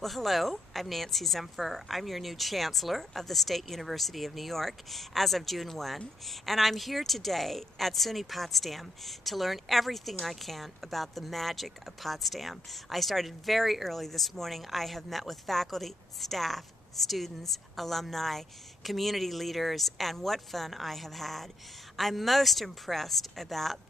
Well, hello, I'm Nancy Zimpher. I'm your new Chancellor of the State University of New York as of June 1, and I'm here today at SUNY Potsdam to learn everything I can about the magic of Potsdam. I started very early this morning. I have met with faculty, staff, students, alumni, community leaders, and what fun I have had. I'm most impressed about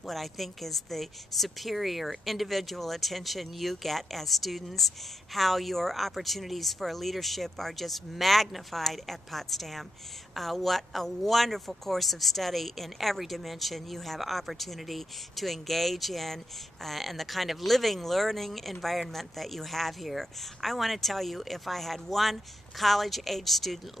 what I think is the superior individual attention you get as students, how your opportunities for leadership are just magnified at Potsdam. Uh, what a wonderful course of study in every dimension you have opportunity to engage in, uh, and the kind of living, learning environment that you have here. I want to tell you if I had one college age student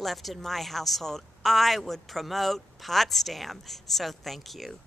left in my household, I would promote Potsdam. So thank you.